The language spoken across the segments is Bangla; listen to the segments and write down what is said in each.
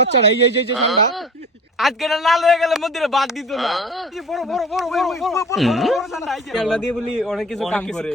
বাচ্চারা এই এই যে, ঠান্ডা। আজকে এটা লাল গেলে মন্দিরে বাদ দিত না। বড় বড় বড় বড় বড় বড় বড় ঠান্ডা এই যে। কেরলা দিয়ে বলি অনেক কিছু কাম করে।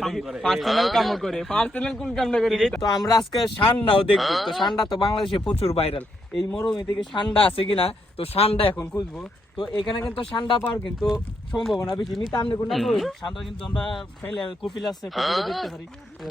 পার্সোনাল কাম করে। পার্সোনাল কোন কামটা করে? তো আমরা আজকে সান্ডাও দেখব। তো সান্ডা তো বাংলাদেশে প্রচুর ভাইরাল এই মরুভূমি থেকে সান্ডা আছে কিনা? তো সান্ডা এখন খুঁজবো। তো এখানে কিন্তু সান্ডা পাওয়ার কিন্তু সম্ভাবনা বেশি। নিতে আপনি কোনটা সান্ডা কিন্তু আমরা ফেলে কপিল আছে কপিলে দেখতে পারি।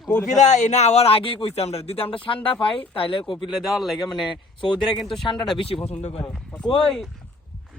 কপিলা এনে আবার আগে কইছি আমরা যদি আমরা সান্ডা পাই তাহলে কপিলা দেওয়ার লাগে মানে সৌদিরা কিন্তু সান্ডাটা বেশি পছন্দ করে। কই?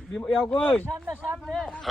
বিম- ইয়া কই?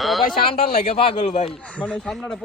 সবাই সান্ডার লাগে পাগল ভাই। মানে সান্ডাটা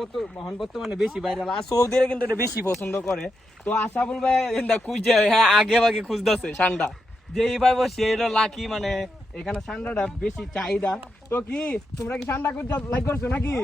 বর্তমানে বেশি বাইরে আর সৌদিরা কিন্তু এটা বেশি পছন্দ করে। তো আশাফুল ভাই খুঁজছে হ্যাঁ আগে আগে খুঁজতেছে সান্ডা। যেই ভাই সে হলো লাকি মানে এখানে সান্ডাটা বেশি চাহিদা। তো কি তোমরা কি সান্ডা খুঁজতে লাইক করছ নাকি?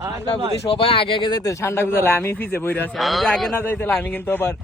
ঠান্ডা বুঝি সবাই আগে আগে যেতে ঠান্ডা বুঝালে আমি পিছে বইরে আছি। আমি আগে না যাইতে আমি কিন্তু আবার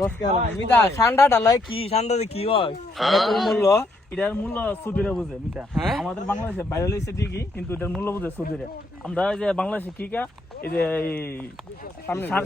দশ কে আমি ঠান্ডাটা লাই কি? সান্ডাতে কি হয়? ঠান্ডা মূল্য। এটার মূল্য সুদিরে বুঝে মিটা হ্যাঁ? আমাদের বাংলাদেশে বাইরে হইছে ঠিকই কিন্তু এটার মূল্য বুঝে সুদিরে আমরা এই যে বাংলাদেশে এই যে এই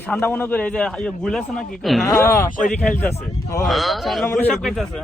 ঠান্ডা মনে করে এই যে ইয়ে গুল আছে না কি হ্যাঁ। ওই যে খাইতেছে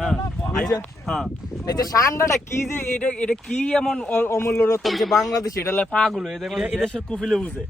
হ্যাঁ। এই যে- ঠান্ডাটা কি যে এটা এটা কি এমন অমূল্য রতন যে বাংলাদেশ এটা পাগল হয়ে এদেশের বুঝে।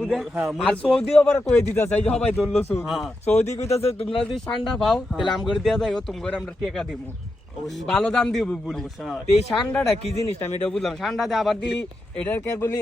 বুঝে? আর সৌদিও আবার দিতেছে এই যে সবাই ধরলো সৌদি। সৌদি কইতাছে তোমরা যদি ঠান্ডা পাও তাহলে আম করে দেয়া তুমি আমরা টাকা দিব ভালো দাম দিব বলি। হ্যাঁ। এই সান্ডাটা কি জিনিসটা? আমি এটা বুঝলাম। ঠান্ডাতে আবার দি এটার কে বলি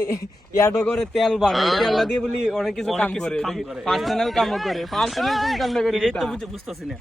ইয়াটো করে তেল বানাই। তেল দিয়ে বলি অনেক কিছু কাম করে। কাম। পার্সোনাল কাম করে। পার্সোনাল কোন কামটা করে এটা তো বুঝতেছিনা বুঝতেছি না।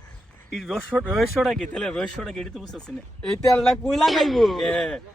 এই রহস্যটা কি? তাহলে রহস্যটা কি? এটাই তো বুঝতেছি না। এই তেলটা কই লাগাইবো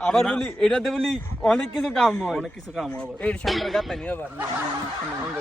আবার বলি এটাতে বলি অনেক কিছু কাম হয়। অনেক কিছু কাম হবে এই ঠান্ডার গাতা নিয়ে আবার। না,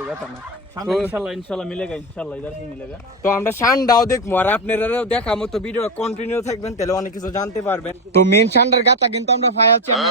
গাতা না সামনে তো- ইনশাল্লাহ ইনশাল্লাহ মিলেগা মিলেগা তো আমরা দেখব আর আপনারাও মতো ভিডিও কন্টিনিউ থাকবেন তাহলে অনেক কিছু জানতে পারবেন। তো মেন ঠান্ডার গাতা কিন্তু আমরা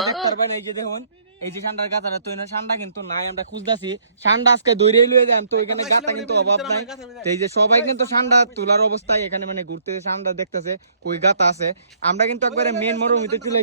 দেখতে পারবেন এই যে দেখুন। এই যে ঠান্ডার গাতাটা তো ঠান্ডা কিন্তু নাই আমরা খুঁজতেছি ঠান্ডা আজকে দৌড়ে লুয়ে যান তো এখানে কিন্তু অভাব নাই এই যে সবাই কিন্তু ঠান্ডা তোলার অবস্থায় এখানে মানে ঘুরতে ঠান্ডা দেখতেছে কই গাতা আছে আমরা কিন্তু একবারে মেন চলে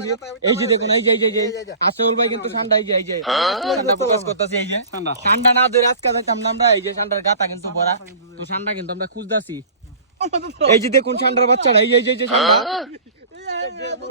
এই যে দেখুন এই যে এই যে আসল ভাই কিন্তু ঠান্ডা এই যে এই যে ঠান্ডা ফোকাস করতেছি এই যে ঠান্ডা না ধরে আজকে যাইতাম না আমরা এই যে ঠান্ডার গাতা কিন্তু ভরা তো ঠান্ডা কিন্তু আমরা খুঁজতেছি এই যে দেখুন ঠান্ডার বাচ্চারা এই যে এই যে, এই যে ঠান্ডা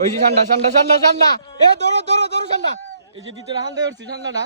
ওই যে ঠান্ডা ঠান্ডা ঠান্ডা ঠান্ডা এ ধরো ধরো ধরো ঠান্ডা এই যে ভিতরে হান্দা উঠছে ঠান্ডাটা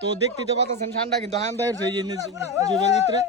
তো দেখতে তো পাচ্ছেন ঠান্ডা কিন্তু হান্দা উঠছে এই যে জুবের ভিতরে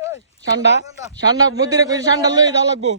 ঠান্ডা ঠান্ডা মধ্যে কই ঠান্ডা লই দাও লাগবো।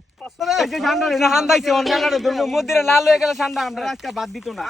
এই যে ঠান্ডা না হান্দাইছে অন ঠান্ডাটা ধরবো মধ্যে না লয়ে গেলে ঠান্ডা আমরা আজকে বাদ দিত না।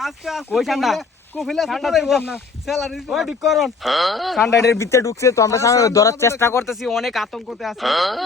কই ঠান্ডা চেষ্টা করতেছি অনেক আতঙ্কতে আছে।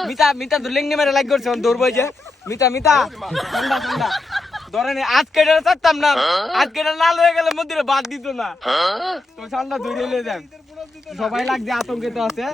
মিতা মিতা ধরলেং মেরে লাগ করছে অন যে। মিতা মিতা। ঠান্ডা ঠান্ডা ধরেন আজকে এটা চাচ্তাম না। আজকে এটা না হয়ে গেলে মন্দিরে বাদ দিত না। তো ঠান্ডা ধরে নিয়ে যান। সবাই লাগছে, আতঙ্কিত আছে।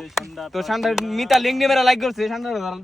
তো ঠান্ডা মিতা লিঙ্গি মেরা লাগ করছে। ঠান্ডা ধরা-।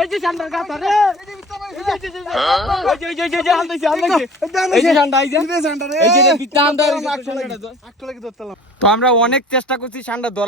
এই যে ঠান্ডার গাছ রে। তো আমরা অনেক চেষ্টা করছি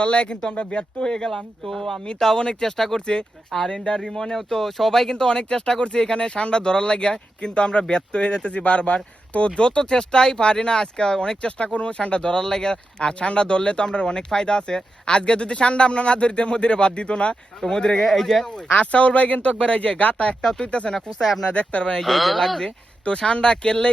লাগে কিন্তু আমরা ব্যর্থ হয়ে গেলাম তো আমি তাও অনেক চেষ্টা করছি আর এন্ডার রিমনেও তো সবাই কিন্তু অনেক চেষ্টা করছে এখানে ধরার লাগে কিন্তু আমরা ব্যর্থ হয়ে যেতেছি বারবার তো যত চেষ্টাই পারি না আজকে অনেক চেষ্টা করব ঠান্ডা ধরার লাগে আর ঠান্ডা ধরলে তো আমরা অনেক ফায়দা আছে আজকে যদি ঠান্ডা আমরা না ধরিতে মদিরে বাদ দিত না তো মদিরে এই যে আশাউল ভাই কিন্তু একবার এই যে গাতা একটা তুইতেছে না কুসায় আপনারা দেখতে পারবেন এই যে এই যে লাগছে। তো সান্ডা কেললে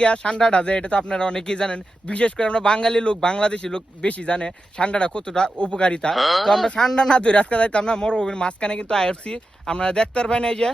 গিয়া ঠান্ডাটা যে, এটা তো আপনারা অনেকেই জানেন। বিশেষ করে আমরা বাঙালি লোক, বাংলাদেশি লোক বেশি জানে ঠান্ডাটা কতটা উপকারিতা। তো আমরা ঠান্ডা না ধরে আজকে যাইতাম না, মরুভূমির মাঝখানে কিন্তু আইসছি আমরা দেখতে পারবেন এই যে,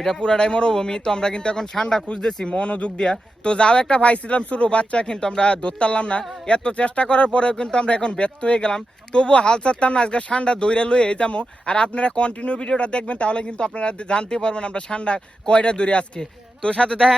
এটা পুরাটাই মরুভূমি। তো আমরা কিন্তু এখন ঠান্ডা খুঁজতেছি, মনোযোগ দিয়া। তো যাও একটা পাইছিলাম ছোট বাচ্চা কিন্তু আমরা ধরতাম না। এত চেষ্টা করার পরেও কিন্তু আমরা এখন ব্যর্থ হয়ে গেলাম। তবুও হাল ছাড়তাম না, আজকে ঠান্ডা দৌড়ে লয়ে যাব আর আপনারা কন্টিনিউ ভিডিওটা দেখবেন, তাহলে কিন্তু আপনারা জানতে পারবেন আমরা ঠান্ডা কয়টা দূরে আজকে। তো সাথে দেখেন